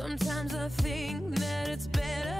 Sometimes I think that it's better